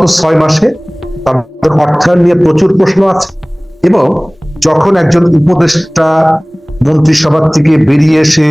গত ছয় মাসে তাদের অর্থায়ন নিয়ে প্রচুর প্রশ্ন আছে এবং যখন একজন উপদেষ্টা মন্ত্রিসভা থেকে বেরিয়ে এসে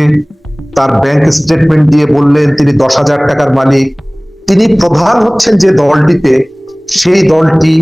তার ব্যাংক স্টেটমেন্ট দিয়ে বললেন, তিনি দশ হাজার টাকার মালিক। তিনি প্রধান হচ্ছেন যে দলটিতে, সেই দলটি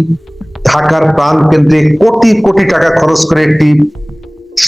ঢাকার প্রাণ কেন্দ্রে কোটি কোটি টাকা খরচ করে একটি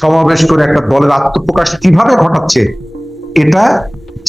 সমাবেশ করে একটা দলের আত্মপ্রকাশ কীভাবে ঘটাচ্ছে, এটা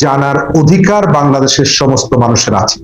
জানার অধিকার বাংলাদেশের সমস্ত মানুষের আছে।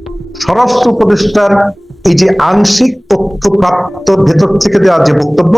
স্বরাষ্ট্র উপদেষ্টার এই যে আংশিক তথ্য প্রাপ্ত ভেতর থেকে দেওয়া যে বক্তব্য,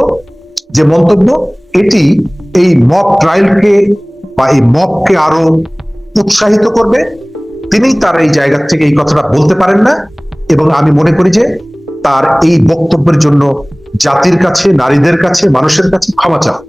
যে মন্তব্য, এটি এই মব ট্রায়ালকে বা এই মবকে আরও উৎসাহিত করবে। তিনি তার এই জায়গা থেকে এই কথাটা বলতে পারেন না এবং আমি মনে করি যে তার এই বক্তব্যের জন্য জাতির কাছে, নারীদের কাছে, মানুষের কাছে ক্ষমা চাওয়া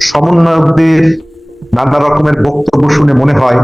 সমন্বয়কদের নানা রকমের বক্তব্য শুনে মনে হয়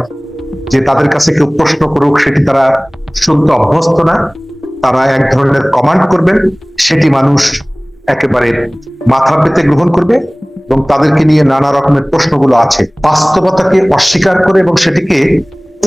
যে তাদের কাছে কেউ প্রশ্ন করুক, সেটি তারা শুনতে অভ্যস্ত না। তারা এক ধরনের কমান্ড করবেন, সেটি মানুষ একেবারে মাথা পেতে গ্রহণ করবে এবং তাদেরকে নিয়ে নানা রকমের প্রশ্নগুলো আছে। বাস্তবতাকে অস্বীকার করে এবং সেটিকে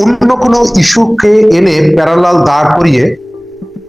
অন্য কোনো ইস্যুকে এনে প্যারালাল দাঁড় করিয়ে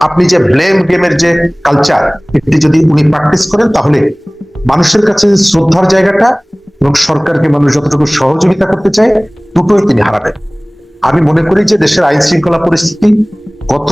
আপনি যে ব্লেম গেমের যে কালচার এটি যদি উনি প্র্যাকটিস করেন, তাহলে মানুষের কাছে শ্রদ্ধার জায়গাটা এবং সরকারকে মানুষ যতটুকু সহযোগিতা করতে চায়, দুটোই তিনি হারাবেন। আমি মনে করি যে দেশের আইন শৃঙ্খলা পরিস্থিতি গত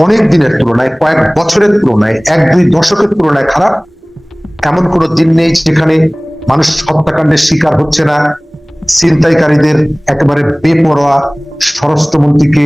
অনেক দিনের তুলনায়, কয়েক বছরের তুলনায়, এক, দুই দশকের তুলনায় খারাপ। এমন কোনো দিন নেই যেখানে মানুষ হত্যাকাণ্ডের শিকার হচ্ছে না। ছিনতাইকারীদের একেবারে বেপরোয়া স্বরাষ্ট্রমন্ত্রীকে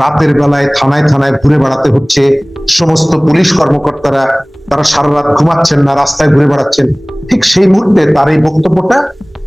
রাতের বেলায় থানায় থানায় ঘুরে বেড়াতে হচ্ছে। সমস্ত পুলিশ কর্মকর্তারা, তারা সারা রাত ঘুমাচ্ছেন না, রাস্তায় ঘুরে বেড়াচ্ছেন। ঠিক সেই মুহূর্তে তার এই বক্তব্যটা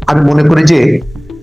আমি মনে করি যে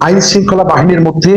আইন শৃঙ্খলা বাহিনীর মধ্যে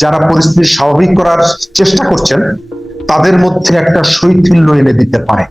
যারা পরিস্থিতি স্বাভাবিক করার চেষ্টা করছেন তাদের মধ্যে একটা শৈথিল্য এনে দিতে পারে।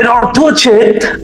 এর অর্থ হচ্ছে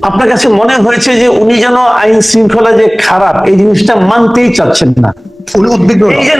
আপনার কাছে মনে হয়েছে যে উনি যেন আইন শৃঙ্খলা যে খারাপ এই জিনিসটা মানতেই চাচ্ছেন না। উনি উদ্বিগ্ন এই যে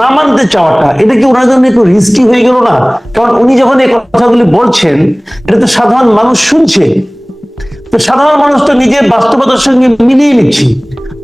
না মানতে চাওয়াটা এটা কি ওনার জন্য একটু রিস্কি হয়ে গেল না? কারণ উনি যখন এই কথাগুলি বলছেন এটা তো সাধারণ মানুষ শুনছে। তো সাধারণ মানুষ তো নিজের বাস্তবতার সঙ্গে মিলিয়ে নিচ্ছে।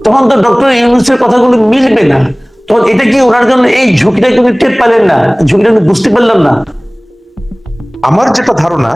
তখন তো ডক্টর ইউনুসের কথাগুলো মিলবে না। তখন এটা কি ওনার জন্য এই ঝুঁকিটা কিন্তু টের পেলেন না? ঝুঁকিটা উনি বুঝতে পারলাম না। আমার যেটা ধারণা,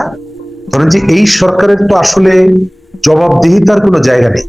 ধরেন যে এই সরকারের তো আসলে জবাবদিহিতার কোনো জায়গা নেই।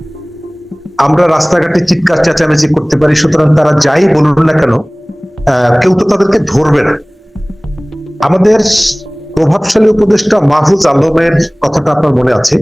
আমরা রাস্তাঘাটে চিৎকার, চেঁচামেচি করতে পারি, সুতরাং তারা যাই বলুন না কেন কেউ তো তাদেরকে ধরবে না। আমাদের প্রভাবশালী উপদেষ্টা মাহফুজ আলমের কথাটা আপনার মনে আছে।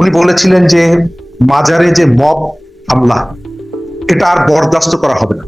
উনি বলেছিলেন যে, মাজারে যে মব হামলা, এটা আর বরদাস্ত করা হবে না।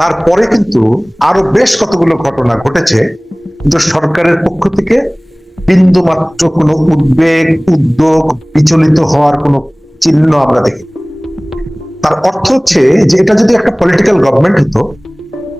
তারপরে কিন্তু আরও বেশ কতগুলো ঘটনা ঘটেছে, কিন্তু সরকারের পক্ষ থেকে বিন্দু মাত্র কোনো উদ্বেগ, উদ্যোগ বিচলিত হওয়ার কোনো চিহ্ন আমরা দেখি তার অর্থ হচ্ছে যে এটা যদি একটা পলিটিক্যাল গভর্নমেন্ট হতো,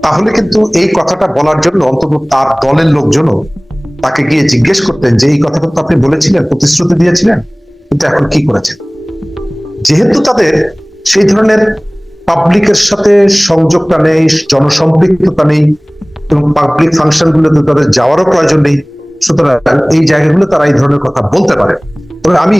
তাহলে কিন্তু এই কথাটা বলার জন্য অন্তত তার দলের লোকজনও তাকে গিয়ে জিজ্ঞেস করতেন যে এই কথাটা তো আপনি বলেছিলেন, প্রতিশ্রুতি দিয়েছিলেন, কিন্তু এখন কি করেছেন? যেহেতু তাদের সেই ধরনের পাবলিকের সাথে সংযোগটা নেই জনসম্পৃক্ততা নেই এবং পাবলিক ফাংশন গুলোতে তাদের যাওয়ারও প্রয়োজন নেই। সুতরাং এই জায়গাগুলো তারা এই ধরনের কথা বলতে পারে। তবে আমি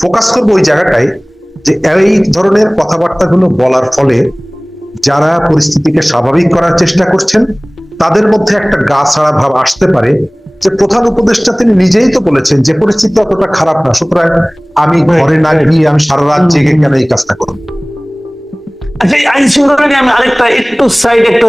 ফোকাস করব ওই জায়গাটায় যে এই ধরনের কথাবার্তাগুলো বলার ফলে যারা পরিস্থিতিকে স্বাভাবিক করার চেষ্টা করছেন তাদের মধ্যে একটা গা ছাড়া ভাব আসতে পারে যে প্রধান উপদেষ্টা তিনি নিজেই তো বলেছেন যে পরিস্থিতি অতটা খারাপ না। সুতরাং আমি ঘরে না গিয়ে আমি সারা রাত জেগে কেন এই কাজটা করব? আচ্ছা এই আইন শৃঙ্খলা আমি আরেকটা একটু সাইড একটা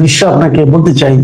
দৃশ্য আপনাকে বলতে চাই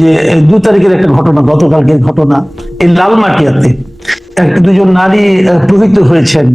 যে দু তারিখের একটা ঘটনা গতকালকের ঘটনা এই লালমাটিয়াতে এক দুজন নারী আহ, প্রহিত হয়েছেন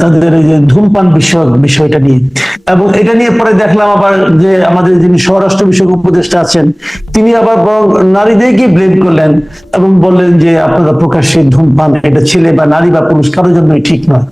তাদের এই যে ধূমপান বিষয়ক বিষয়টা নিয়ে। এবং এটা নিয়ে পরে দেখলাম আবার যে আমাদের যিনি স্বরাষ্ট্র বিষয়ক উপদেষ্টা আছেন তিনি আবার বরং নারীদেরকে ব্লেম করলেন এবং বললেন যে আপনারা প্রকাশ্যে ধূমপান এটা ছেলে বা নারী বা পুরুষ কারোর জন্যই ঠিক নয়।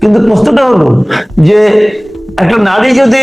কিন্তু প্রশ্নটা হলো যে একটা নারী যদি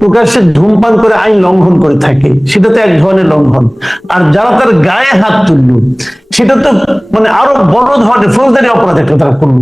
প্রকাশ্যে ধূমপান করে আইন লঙ্ঘন করে থাকে, সেটা তো এক ধরনের লঙ্ঘন। আর যারা তার গায়ে হাত তুললো, সেটা তো মানে আরও বড় ধরনের ফৌজদারি অপরাধ একটা তারা করল।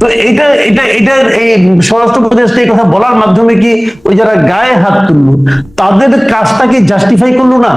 তো এটা এটা এটা এই স্বরাষ্ট্র উপদেষ্টা এই কথা বলার মাধ্যমে কি ওই যারা গায়ে হাত তুললো, তাদের কাজটাকে জাস্টিফাই করল না?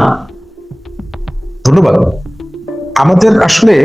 ধন্যবাদ। আমাদের আসলে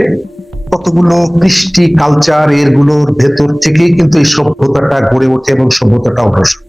কতগুলো কৃষ্টি কালচার এরগুলোর ভেতর থেকেই কিন্তু এই সভ্যতাটা গড়ে ওঠে এবং সভ্যতাটা অগ্রসর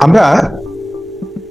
আমরা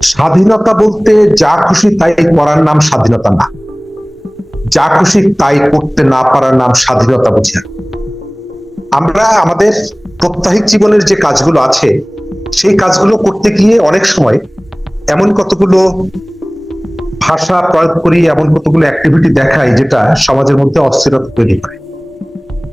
স্বাধীনতা বলতে যা খুশি তাই করার নাম স্বাধীনতা না যা খুশি তাই করতে না পারার নাম স্বাধীনতা বুঝি। আমরা আমাদের প্রত্যাহিক জীবনের যে কাজগুলো আছে, সেই কাজগুলো করতে গিয়ে অনেক সময় এমন কতগুলো ভাষা প্রয়োগ করি এমন কতগুলো অ্যাক্টিভিটি দেখাই যেটা সমাজের মধ্যে অস্থিরতা তৈরি করে।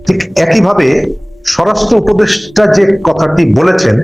ঠিক একইভাবে স্বরাষ্ট্র উপদেষ্টা যে কথাটি বলেছেন,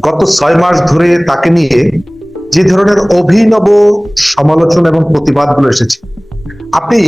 গত ছয় মাস ধরে তাকে নিয়ে যে ধরনের অভিনব সমালোচনা এবং প্রতিবাদগুলো এসেছে। আপনি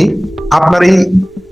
আপনার এই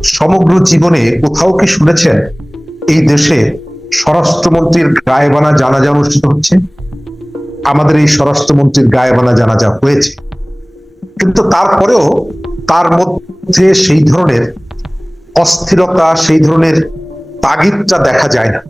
সমগ্র জীবনে কোথাও কি শুনেছেন এই দেশে স্বরাষ্ট্রমন্ত্রীর গায়েবানা জানাজা অনুষ্ঠিত হচ্ছে? আমাদের এই স্বরাষ্ট্রমন্ত্রীর গায়েবানা জানাজা হয়েছে। কিন্তু তারপরেও তার মধ্যে সেই ধরনের অস্থিরতা, সেই ধরনের তাগিদটা দেখা যায় না।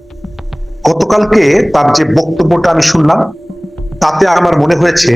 গতকালকে তার যে বক্তব্যটা আমি শুনলাম, তাতে আমার মনে হয়েছে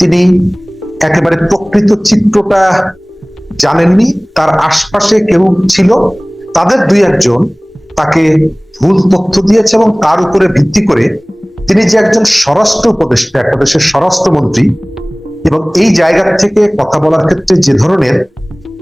তিনি একেবারে প্রকৃত চিত্রটা জানেননি, তার আশপাশে কেউ ছিল, তাদের দুই একজন তাকে ভুল তথ্য দিয়েছে এবং তার উপরে ভিত্তি করে তিনি যে একজন স্বরাষ্ট্র উপদেষ্টা, একটা দেশের স্বরাষ্ট্রমন্ত্রী এবং এই জায়গা থেকে কথা বলার ক্ষেত্রে যে ধরনের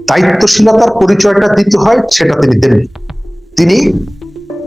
দায়িত্বশীলতার পরিচয়টা দিতে হয়, সেটা তিনি দেননি তিনি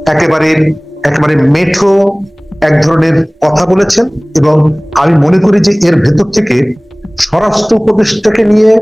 একেবারে একেবারে মেঠো এক ধরনের কথা বলেছেন এবং আমি মনে করি যে এর ভেতর থেকে স্বরাষ্ট্র উপদেষ্টাকে নিয়ে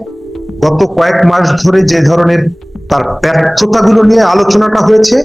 গত কয়েক মাস ধরে যে ধরনের তার ব্যর্থতাগুলো নিয়ে আলোচনাটা হয়েছে,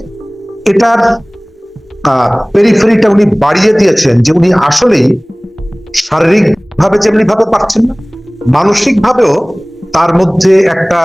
এটার পেরিফেরিটা উনি বাড়িয়ে দিয়েছেন যে উনি আসলেই শারীরিক ভাবে যেমনি ভাবে পারছেন না মানসিক ভাবেও তার মধ্যে একটা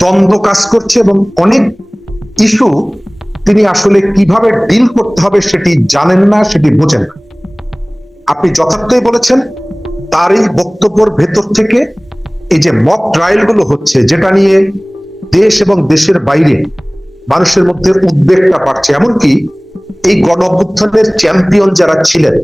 দ্বন্দ্ব কাজ করছে এবং অনেক ইস্যু তিনি আসলে কীভাবে ডিল করতে হবে সেটি জানেন না, সেটি বোঝেন না। আপনি যথার্থই বলেছেন, তার এই বক্তব্যের ভেতর থেকে এই যে মক ট্রায়ালগুলো হচ্ছে, যেটা নিয়ে দেশ এবং দেশের বাইরে মানুষের মধ্যে উদ্বেগটা বাড়ছে। এমনকি এই গণ চ্যাম্পিয়ন যারা ছিলেন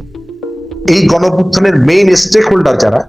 এই গণ অভ্যুত্থানের মেইন স্টেক হোল্ডার যারা,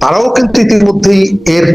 তারাও কিন্তু ইতিমধ্যেই এর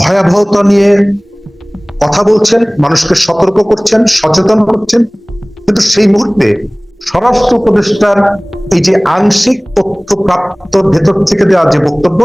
ভয়াবহতা নিয়ে কথা বলছেন, মানুষকে সতর্ক করছেন, সচেতন করছেন। কিন্তু সেই মুহূর্তে স্বরাষ্ট্র উপদেষ্টার এই যে আংশিক তথ্য প্রাপ্ত ভেতর থেকে দেওয়া যে বক্তব্য,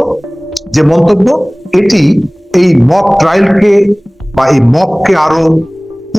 যে মন্তব্য, এটি এই মক ট্রায়ালকে বা এই মককে আরও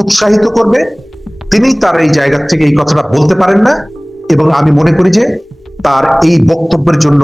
উৎসাহিত করবে। তিনি তার এই জায়গা থেকে এই কথাটা বলতে পারেন না। এবং আমি মনে করি যে তার এই বক্তব্যের জন্য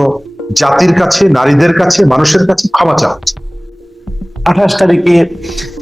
জাতির কাছে, নারীদের কাছে, মানুষের কাছে ক্ষমা উচিত। আঠাশ তারিখে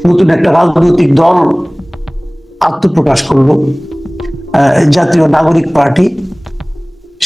নতুন একটা রাজনৈতিক দল আত্মপ্রকাশ করল জাতীয় নাগরিক পার্টি।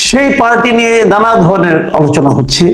সেই পার্টি নিয়ে নানা ধরনের আলোচনা হচ্ছে,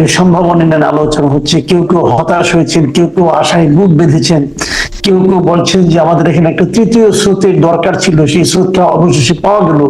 এর সম্ভাবনা নিয়ে আলোচনা হচ্ছে। কেউ কেউ হতাশ হয়েছেন, কেউ কেউ আশায় বুক বেঁধেছেন, কেউ কেউ বলছেন যে আমাদের এখানে একটা তৃতীয় স্রোতের দরকার ছিল, সেই স্রোতটা অবশেষে পাওয়া গেল।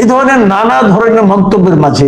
এই ধরনের নানা ধরনের মন্তব্যের মাঝে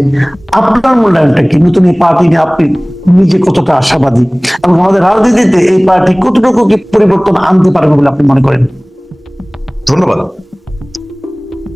আপনার মূল্যায়নটা কি? নতুন এই পার্টি নিয়ে আপনি নিজে কতটা আশাবাদী? এবং আমাদের রাজনীতিতে এই পার্টি কতটুকু কি পরিবর্তন আনতে পারবে বলে আপনি মনে করেন? ধন্যবাদ।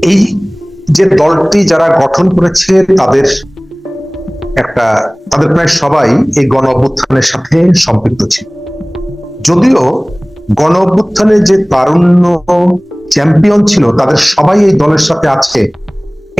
এই যে দলটি যারা গঠন করেছে, তাদের একটা, তাদের প্রায় সবাই এই গণ অভ্যুত্থানের সাথে সম্পৃক্ত ছিল। যদিও গণ অভ্যুত্থানের যে তারুণ্য চ্যাম্পিয়ন ছিল, তাদের সবাই এই দলের সাথে আছে।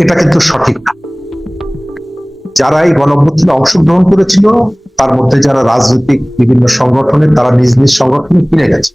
এটা কিন্তু সঠিক না। যারা এই গণ অংশগ্রহণ করেছিল, তার মধ্যে যারা রাজনৈতিক বিভিন্ন সংগঠনে তারা নিজ নিজ সংগঠনে কিনে গেছে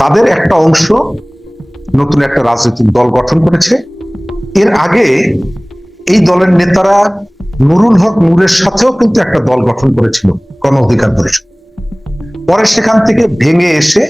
তাদের একটা অংশ নতুন একটা রাজনৈতিক দল গঠন করেছে। এর আগে এই দলের নেতারা নুরুল হক নুরের সাথেও কিন্তু একটা দল গঠন করেছিল, গণ অধিকার পরিষদ। পরে সেখান থেকে ভেঙে এসে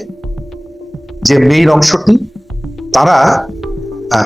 যে মেইন অংশটি, তারা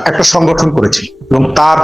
একটা সংগঠন করেছিল এবং তার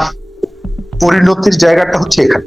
পরিণতির জায়গাটা হচ্ছে এখানে।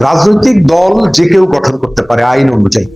রাজনৈতিক দল যে কেউ গঠন করতে পারে, আইন অনুযায়ী।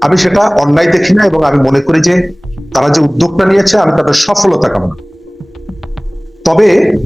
আমি সেটা অন্যায় দেখি না এবং আমি মনে করি যে তারা যে উদ্যোগটা নিয়েছে, আমি তাদের সফলতা কামনা তবে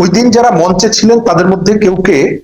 ওই দিন যারা মঞ্চে ছিলেন, তাদের মধ্যে কেউকে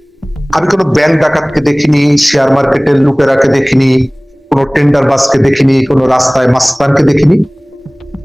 আমি কোনো ব্যাংক ডাকাতকে দেখিনি, শেয়ার মার্কেটের লুকেরাকে দেখিনি, কোনো টেন্ডার বাসকে দেখিনি, কোনো রাস্তায় মাস্তানকে দেখিনি।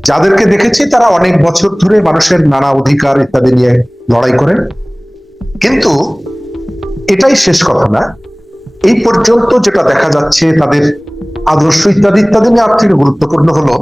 যাদেরকে দেখেছি, তারা অনেক বছর ধরে মানুষের নানা অধিকার ইত্যাদি নিয়ে লড়াই করেন কিন্তু এটাই শেষ কথা না। এই পর্যন্ত যেটা দেখা যাচ্ছে, তাদের আদর্শ ইত্যাদি ইত্যাদি নিয়ে থেকে গুরুত্বপূর্ণ হলো,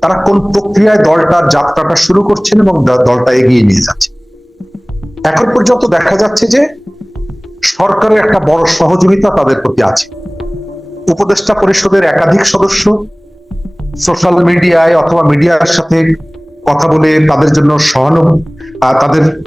তারা কোন প্রক্রিয়ায় দলটার যাত্রাটা শুরু করছেন এবং দলটা এগিয়ে নিয়ে যাচ্ছে। এখন পর্যন্ত দেখা যাচ্ছে যে সরকারের একটা বড় সহযোগিতা তাদের প্রতি আছে। উপদেষ্টা পরিষদের একাধিক সদস্য সোশ্যাল মিডিয়ায় অথবা মিডিয়ার সাথে কথা বলে তাদের জন্য আহ, তাদের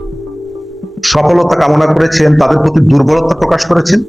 সফলতা কামনা করেছেন তাদের প্রতি দুর্বলতা প্রকাশ করেছেন।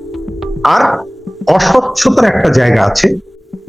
আর অস্বচ্ছতার একটা জায়গা আছে।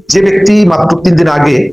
যে ব্যক্তি মাত্র তিন দিন আগে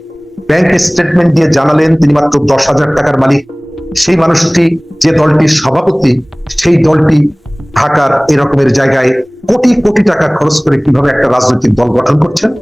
ব্যাংক স্টেটমেন্ট দিয়ে জানালেন তিনি মাত্র দশ হাজার টাকার মালিক। সেই মানুষটি যে দলটির সভাপতি সেই দলটি ঢাকার এরকমের জায়গায় কোটি কোটি টাকা খরচ করে কীভাবে একটা রাজনৈতিক দল গঠন করছেন?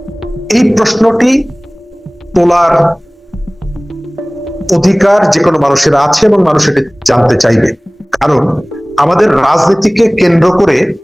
এই প্রশ্নটি তোলার অধিকার যে কোনো মানুষের আছে এবং মানুষ এটি জানতে চাইবে। কারণ আমাদের রাজনীতিকে কেন্দ্র করে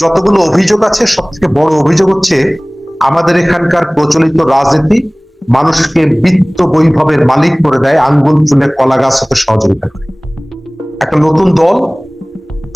যতগুলো অভিযোগ আছে সব থেকে বড় অভিযোগ হচ্ছে আমাদের এখানকার প্রচলিত রাজনীতি মানুষকে বিত্ত বৈভবের মালিক করে দেয়, আঙ্গুল ফুলে কলা গাছ হতে সহযোগিতা করে। একটা নতুন দল,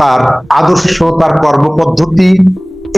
তার আদর্শ, তার কর্মপদ্ধতি,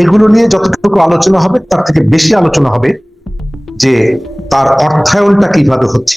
এগুলো নিয়ে যতটুকু আলোচনা হবে, তার থেকে বেশি আলোচনা হবে। যে তার অর্থায়নটা কীভাবে হচ্ছে।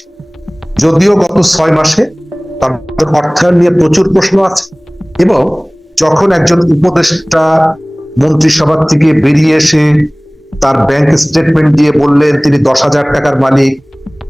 যদিও গত ছয় মাসে তাদের অর্থায়ন নিয়ে প্রচুর প্রশ্ন আছে এবং যখন একজন উপদেষ্টা মন্ত্রিসভা থেকে বেরিয়ে এসে তার ব্যাংক স্টেটমেন্ট দিয়ে বললেন, তিনি দশ হাজার টাকার মালিক।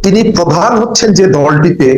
তিনি প্রধান হচ্ছেন যে দলটিতে,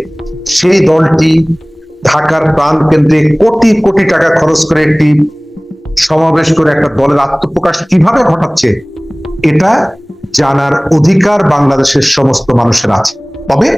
সেই দলটি ঢাকার প্রাণ কেন্দ্রে কোটি কোটি টাকা খরচ করে একটি সমাবেশ করে একটা দলের আত্মপ্রকাশ কীভাবে ঘটাচ্ছে, এটা জানার অধিকার বাংলাদেশের সমস্ত মানুষের আছে। তবে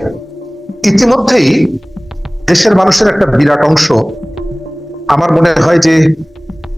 ইতিমধ্যেই দেশের মানুষের একটা বিরাট অংশ, আমার মনে হয় যে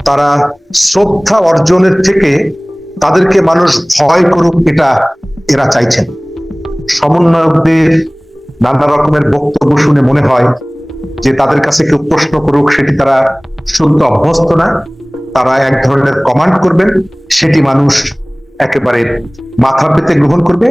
তারা শ্রদ্ধা অর্জনের থেকে তাদেরকে মানুষ ভয় করুক এটা এরা চাইছেন। সমন্বয়কদের নানা রকমের বক্তব্য শুনে মনে হয় যে তাদের কাছে কেউ প্রশ্ন করুক, সেটি তারা শুনতে অভ্যস্ত না। তারা এক ধরনের কমান্ড করবেন, সেটি মানুষ একেবারে মাথা পেতে গ্রহণ করবে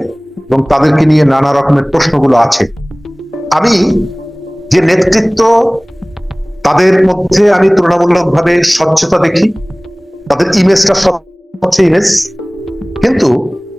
এবং তাদেরকে নিয়ে নানা রকমের প্রশ্নগুলো আছে। আমি যে নেতৃত্ব তাদের মধ্যে আমি তুলনামূলকভাবে স্বচ্ছতা দেখি, তাদের ইমেজটা স্বচ্ছ ইমেজ কিন্তু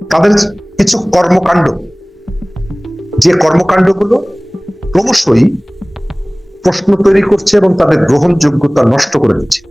তাদের কিছু কর্মকাণ্ড। যে কর্মকাণ্ডগুলো ক্রমশই প্রশ্ন তৈরি করছে এবং তাদের গ্রহণযোগ্যতা নষ্ট করে দিচ্ছে।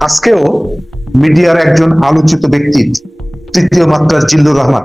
আজকেও মিডিয়ার একজন আলোচিত ব্যক্তি তৃতীয় মাত্রার জিল্লুর রহমান।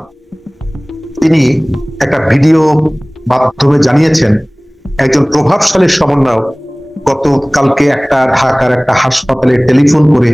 তিনি একটা ভিডিও মাধ্যমে জানিয়েছেন, একজন প্রভাবশালী সমন্বয়ক গতকালকে একটা ঢাকার একটা হাসপাতালে টেলিফোন করে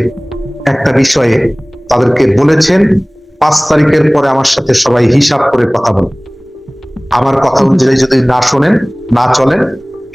একটা বিষয়ে তাদেরকে বলেছেন, পাঁচ তারিখের পরে আমার সাথে সবাই হিসাব করে কথা বল আমার কথা অনুযায়ী যদি না শোনেন, না চলেন,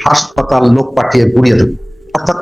হাসপাতাল লোক পাঠিয়ে গুড়িয়ে দেবেন অর্থাৎ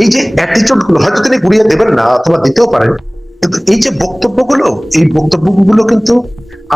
এই যে অ্যাটিটিউডগুলো, হয়তো তিনি গুড়িয়ে দেবেন না অথবা দিতেও পারেন কিন্তু এই যে বক্তব্যগুলো, এই বক্তব্যগুলো কিন্তু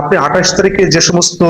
আপনি আঠাশ তারিখে যে সমস্ত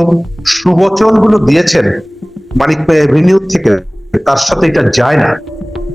সুবচনগুলো দিয়েছেন মানিক এভিনিউ থেকে, তার সাথে এটা যায় না।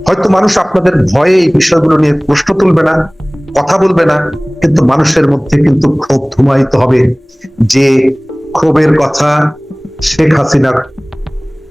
হয়তো মানুষ আপনাদের ভয়ে এই বিষয়গুলো নিয়ে প্রশ্ন তুলবে না, কথা বলবে না, কিন্তু মানুষের মধ্যে কিন্তু ক্ষোভ ধুমায়িত হবে যে ক্ষোভের কথা শেখ হাসিনা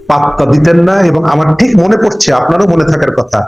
পাত্তা দিতেন না এবং আমার ঠিক মনে পড়ছে, আপনারও মনে থাকার কথা,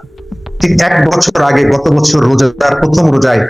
ঠিক এক বছর আগে, গত বছর রোজার প্রথম রোজায়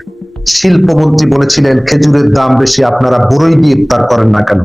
শিল্পমন্ত্রী বলেছিলেন খেজুরের দাম বেশি আপনারা বড়ই দিয়ে ইফতার করেন না কেন?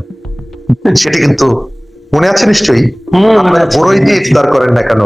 সেটি কিন্তু মনে আছে নিশ্চয়ই? আপনারা বড়ই দিয়ে ইফতার করেন না কেন?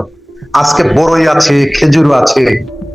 আজকে বড়ই আছে খেজুরও আছে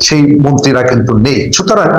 সেই মন্ত্রীরা কিন্তু নেই। সুতরাং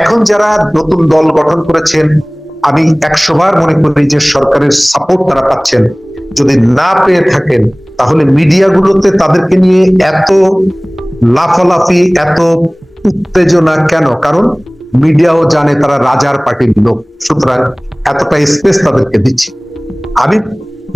এখন যারা নতুন দল গঠন করেছেন আমি একশোবার মনে করি যে সরকারের সাপোর্ট তারা পাচ্ছেন। যদি না পেয়ে থাকেন তাহলে মিডিয়াগুলোতে তাদেরকে নিয়ে এত লাফালাফি এত উত্তেজনা কেন? কারণ মিডিয়াও জানে তারা রাজার পার্টির লোক। সুতরাং এতটা স্পেস তাদেরকে দিচ্ছে। আমি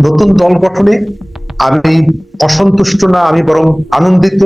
নতুন দল গঠনে আমি অসন্তুষ্ট না, আমি বরং আনন্দিত।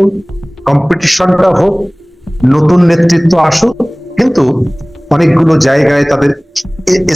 কম্পিটিশনটা হোক, নতুন নেতৃত্ব আসুক, কিন্তু অনেকগুলো জায়গায় তাদের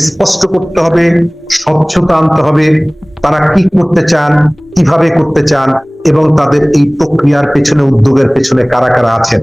স্পষ্ট করতে হবে, স্বচ্ছতা আনতে হবে, তারা কি করতে চান, কীভাবে করতে চান, এবং তাদের এই প্রক্রিয়ার পেছনে, উদ্যোগের পেছনে কারা কারা আছেন।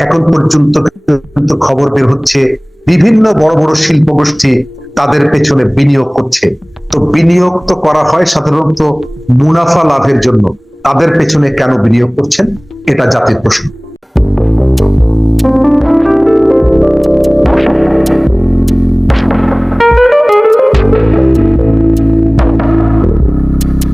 এখন পর্যন্ত খবর বের হচ্ছে, বিভিন্ন বড় বড় শিল্প গোষ্ঠী তাদের পেছনে বিনিয়োগ করছে। তো বিনিয়োগ তো করা হয় সাধারণত মুনাফা লাভের জন্য। তাদের পেছনে কেন বিনিয়োগ করছেন? এটা জাতির প্রশ্ন।